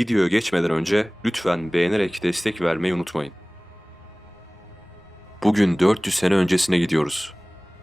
Videoya geçmeden önce lütfen beğenerek destek vermeyi unutmayın. Bugün 400 sene öncesine gidiyoruz.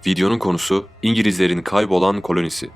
Videonun konusu İngilizlerin kaybolan kolonisi.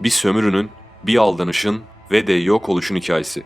Bir sömürünün, bir aldanışın ve de yok oluşun hikayesi.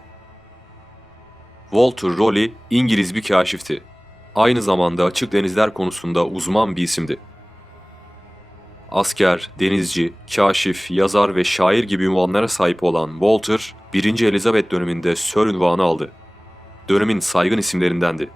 Walter Raleigh İngiliz bir kaşifti. Aynı zamanda açık denizler konusunda uzman bir isimdi. Asker, denizci, kaşif, yazar ve şair gibi ünvanlara sahip olan Walter, 1. Elizabeth döneminde Sir ünvanı aldı. Dönemin saygın isimlerindendi.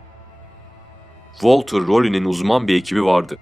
Walter Raleigh'nin uzman bir ekibi vardı.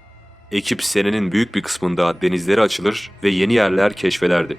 Ekip senenin büyük bir kısmında denizlere açılır ve yeni yerler keşfederdi.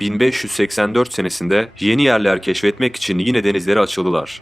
1584 senesinde yeni yerler keşfetmek için yine denizlere açıldılar.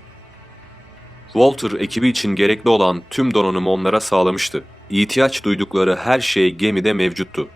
Walter ekibi için gerekli olan tüm donanımı onlara sağlamıştı. İhtiyaç duydukları her şey gemide mevcuttu.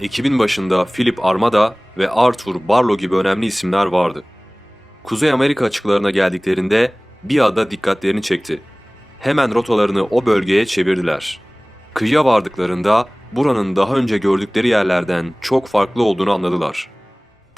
Ekibin başında Philip Armada ve Arthur Barlow gibi önemli isimler vardı. Kuzey Amerika açıklarına geldiklerinde bir ada dikkatlerini çekti. Hemen rotalarını o bölgeye çevirdiler. Kıyıya vardıklarında buranın daha önce gördükleri yerlerden çok farklı olduğunu anladılar.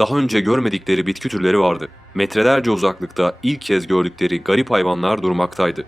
Daha önce görmedikleri bitki türleri vardı. Metrelerce uzaklıkta ilk kez gördükleri garip hayvanlar durmaktaydı.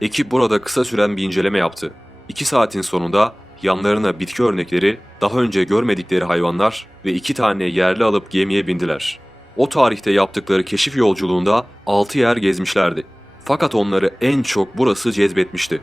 Ekip burada kısa süren bir inceleme yaptı. İki saatin sonunda yanlarına bitki örnekleri, daha önce görmedikleri hayvanlar ve iki tane yerli alıp gemiye bindiler. O tarihte yaptıkları keşif yolculuğunda altı yer gezmişlerdi. Fakat onları en çok burası cezbetmişti.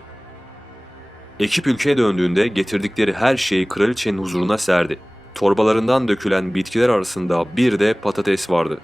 Ekip ülkeye döndüğünde getirdikleri her şeyi kraliçenin huzuruna serdi. Torbalarından dökülen bitkiler arasında bir de patates vardı.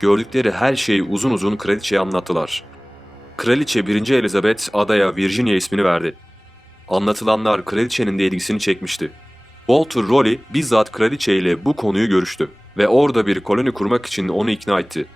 Gördükleri her şeyi uzun uzun kraliçeye anlattılar. Kraliçe 1. Elizabeth adaya Virginia ismini verdi. Anlatılanlar kraliçenin de ilgisini çekmişti. Walter Raleigh bizzat kraliçe ile bu konuyu görüştü ve orada bir koloni kurmak için onu ikna etti.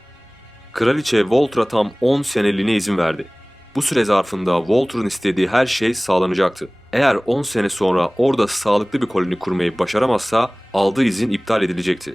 Kraliçe Walter'a tam 10 seneliğine izin verdi. Bu süre zarfında Walter'ın istediği her şey sağlanacaktı. Eğer 10 sene sonra orada sağlıklı bir koloni kurmayı başaramazsa aldığı izin iptal edilecekti.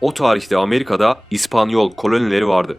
O tarihte Amerika'da İspanyol kolonileri vardı.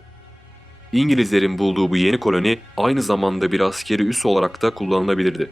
İngilizlerin bulduğu bu yeni koloni aynı zamanda bir askeri üs olarak da kullanılabilirdi.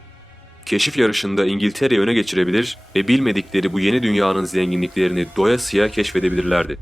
Keşif yarışında İngiltere'yi öne geçirebilir ve bilmedikleri bu yeni dünyanın zenginliklerini doyasıya keşfedebilirlerdi.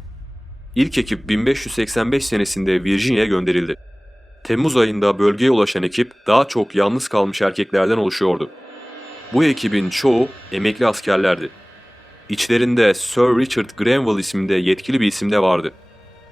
İlk ekip 1585 senesinde Virginia'ya gönderildi. Temmuz ayında bölgeye ulaşan ekip daha çok yalnız kalmış erkeklerden oluşuyordu. Bu ekibin çoğu emekli askerlerdi. İçlerinde Sir Richard Grenville isminde yetkili bir isim de vardı.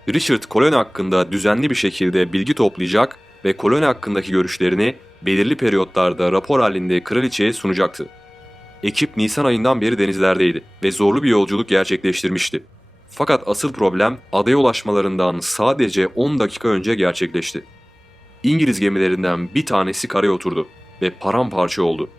Richard koloni hakkında düzenli bir şekilde bilgi toplayacak ve koloni hakkındaki görüşlerini belirli periyotlarda rapor halinde kraliçeye sunacaktı. Ekip Nisan ayından beri denizlerdeydi ve zorlu bir yolculuk gerçekleştirmişti. Fakat asıl problem adaya ulaşmalarından sadece 10 dakika önce gerçekleşti. İngiliz gemilerinden bir tanesi karaya oturdu ve paramparça oldu.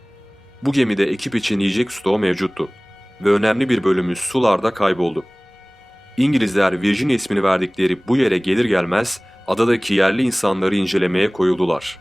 Bu gemide ekip için yiyecek stoğu mevcuttu ve önemli bir bölümü sularda kayboldu. İngilizler Virginia ismini verdikleri bu yere gelir gelmez adadaki yerli insanları incelemeye koyuldular.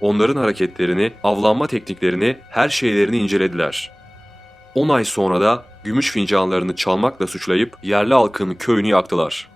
Onların hareketlerini, avlanma tekniklerini, her şeylerini incelediler. 10 ay sonra da gümüş fincanlarını çalmakla suçlayıp yerli halkın köyünü yaktılar.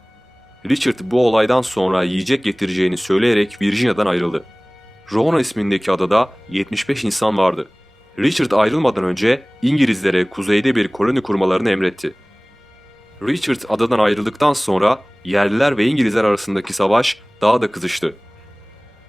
Richard bu olaydan sonra yiyecek getireceğini söyleyerek Virginia'dan ayrıldı. Rona ismindeki adada 75 insan vardı. Richard ayrılmadan önce İngilizlere kuzeyde bir koloni kurmalarını emretti. Richard adadan ayrıldıktan sonra yerliler ve İngilizler arasındaki savaş daha da kızıştı.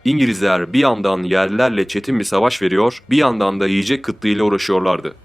İngilizler bir yandan yerlilerle çetin bir savaş veriyor, bir yandan da yiyecek kıtlığıyla uğraşıyorlardı.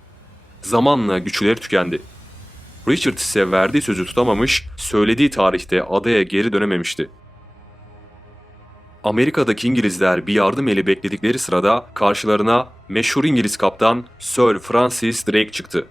Zamanla güçleri tükendi. Richard ise verdiği sözü tutamamış, söylediği tarihte adaya geri dönememişti. Amerika'daki İngilizler bir yardım eli bekledikleri sırada karşılarına meşhur İngiliz kaptan Sir Francis Drake çıktı.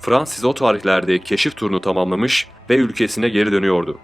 Francis o tarihlerde keşif turunu tamamlamış ve ülkesine geri dönüyordu.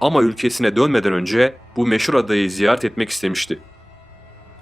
Ama ülkesine dönmeden önce bu meşhur adayı ziyaret etmek istemişti.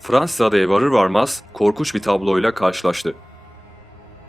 Francis adaya varır varmaz korkunç bir tabloyla karşılaştı.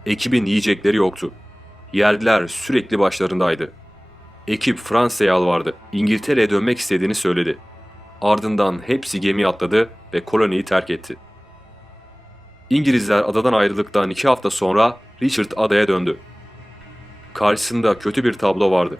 Ekibin yiyecekleri yoktu. Yerliler sürekli başlarındaydı. Ekip Fransa'ya yalvardı. İngiltere'ye dönmek istediğini söyledi. Ardından hepsi gemiye atladı ve koloniyi terk etti. İngilizler adadan ayrıldıktan iki hafta sonra Richard adaya döndü. Karşısında kötü bir tablo vardı.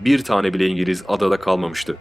Bir tane bile İngiliz adada kalmamıştı.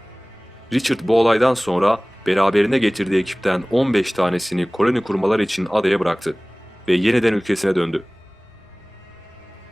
Richard bu olaydan sonra beraberine getirdiği ekipten 15 tanesini koloni kurmalar için adaya bıraktı ve yeniden ülkesine döndü.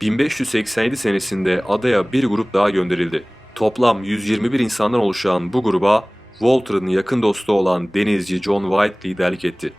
1587 senesinde adaya bir grup daha gönderildi. Toplam 121 insandan oluşan bu gruba Walter'ın yakın dostu olan denizci John White liderlik etti.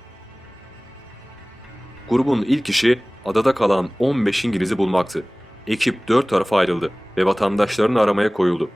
Grubun ilk işi adada kalan 15 İngiliz'i bulmaktı. Ekip dört tarafa ayrıldı ve vatandaşlarını aramaya koyuldu.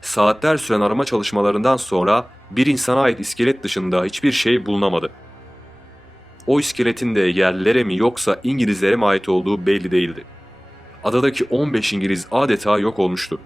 Saatler süren arama çalışmalarından sonra bir insana ait iskelet dışında hiçbir şey bulunamadı. O iskeletin de yerlilere mi yoksa İngilizlere mi ait olduğu belli değildi. Adadaki 15 İngiliz adeta yok olmuştu.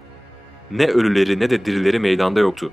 Ne ölüleri ne de dirileri meydanda yoktu.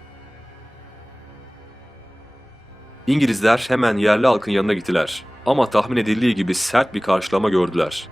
İngilizler hemen yerli halkın yanına gittiler ama tahmin edildiği gibi sert bir karşılama gördüler.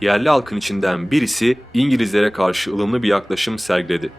Yerli halkın içinden birisi İngilizlere karşı ılımlı bir yaklaşım sergiledi.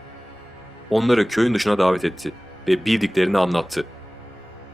Onları köyün dışına davet etti ve bildiklerini anlattı.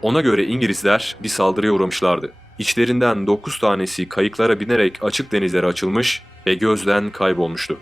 Ona göre İngilizler bir saldırıya uğramışlardı. İçlerinden 9 tanesi kayıklara binerek açık denizlere açılmış ve gözden kaybolmuştu.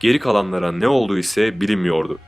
Geri kalanlara ne olduğu ise bilinmiyordu.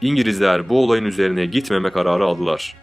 İngilizler bu olayın üzerine gitmeme kararı aldılar.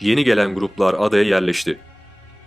Yeni gelen gruplar adaya yerleşti.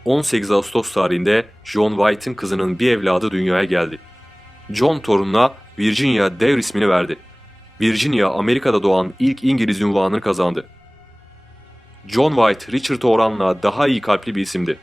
18 Ağustos tarihinde John White'ın kızının bir evladı dünyaya geldi. John torununa Virginia Dev ismini verdi. Virginia Amerika'da doğan ilk İngiliz ünvanını kazandı. John White, Richard oranla daha iyi kalpli bir isimdi.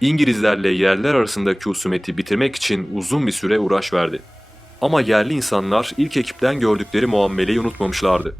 İngilizlerle yerler arasındaki husumeti bitirmek için uzun bir süre uğraş verdi. Ama yerli insanlar ilk ekipten gördükleri muameleyi unutmamışlardı.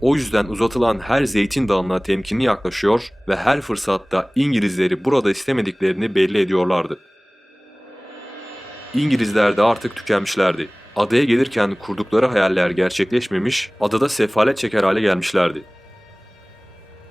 O yüzden uzatılan her zeytin dalına temkinli yaklaşıyor ve her fırsatta İngilizleri burada istemediklerini belli ediyorlardı. İngilizler de artık tükenmişlerdi. Adaya gelirken kurdukları hayaller gerçekleşmemiş, adada sefalet çeker hale gelmişlerdi.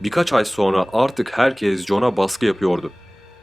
Birkaç ay sonra artık herkes John'a baskı yapıyordu.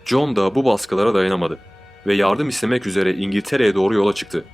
John da bu baskılara dayanamadı ve yardım istemek üzere İngiltere'ye doğru yola çıktı.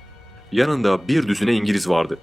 Yanında bir düzine İngiliz vardı.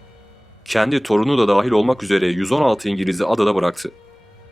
Kendi torunu da dahil olmak üzere 116 İngiliz'i adada bıraktı.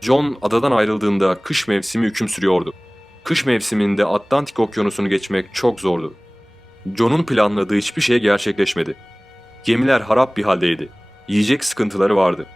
John adadan ayrıldığında kış mevsimi hüküm sürüyordu. Kış mevsiminde Atlantik Okyanusu'nu geçmek çok zordu. John'un planladığı hiçbir şey gerçekleşmedi. Gemiler harap bir haldeydi. Yiyecek sıkıntıları vardı.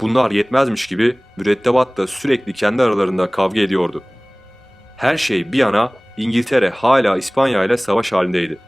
Bunlar yetmezmiş gibi mürettebat da sürekli kendi aralarında kavga ediyordu. Her şey bir yana İngiltere hala İspanya ile savaş halindeydi.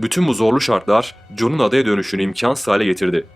Bütün bu zorlu şartlar John'un adaya dönüşünü imkansız hale getirdi.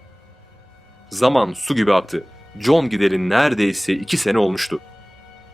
Zaman su gibi aktı. John gideli neredeyse iki sene olmuştu.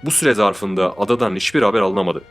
Bu süre zarfında adadan hiçbir haber alınamadı.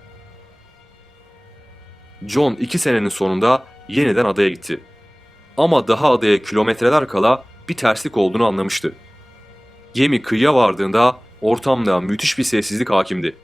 John iki senenin sonunda yeniden adaya gitti. Ama daha adaya kilometreler kala bir terslik olduğunu anlamıştı. Gemi kıyıya vardığında ortamda müthiş bir sessizlik hakimdi.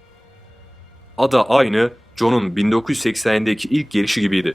Ada aynı John'un 1980'deki ilk gelişi gibiydi.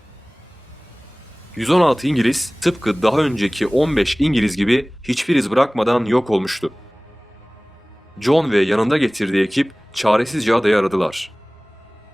116 İngiliz tıpkı daha önceki 15 İngiliz gibi hiçbir iz bırakmadan yok olmuştu. John ve yanında getirdiği ekip çaresizce adayı aradılar.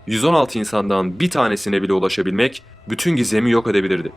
116 insandan bir tanesine bile ulaşabilmek bütün gizemi yok edebilirdi.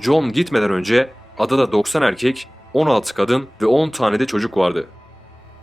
John gitmeden önce adada 90 erkek, 16 kadın ve 10 tane de çocuk vardı.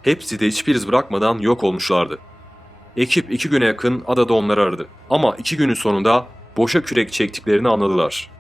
Hepsi de hiçbir iz bırakmadan yok olmuşlardı. Ekip iki güne yakın adada onları aradı. Ama iki günün sonunda boşa kürek çektiklerini anladılar.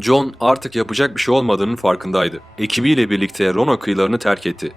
John artık yapacak bir şey olmadığının farkındaydı. Ekibiyle birlikte Rona kıyılarını terk etti.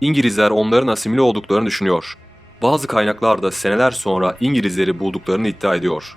İngilizler onların asimile olduklarını düşünüyor. Bazı kaynaklar da seneler sonra İngilizleri bulduklarını iddia ediyor.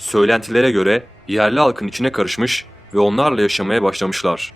Söylentilere göre yerli halkın içine karışmış ve onlarla yaşamaya başlamışlar.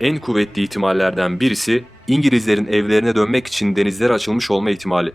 En kuvvetli ihtimallerden birisi İngilizlerin evlerine dönmek için denizlere açılmış olma ihtimali.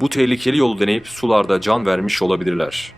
Bu tehlikeli yolu deneyip sularda can vermiş olabilirler.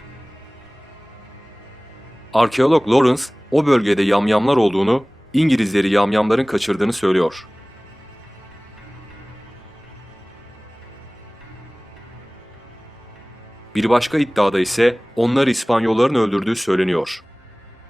Arkeolog Lawrence o bölgede yamyamlar olduğunu, İngilizleri yamyamların kaçırdığını söylüyor. Bir başka iddiada ise onları İspanyolların öldürdüğü söyleniyor.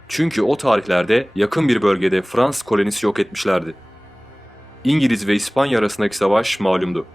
Çünkü o tarihlerde yakın bir bölgede Fransız kolonisi yok etmişlerdi. İngiliz ve İspanya arasındaki savaş malumdu.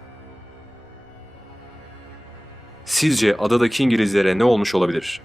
Sizce adadaki İngilizlere ne olmuş olabilir?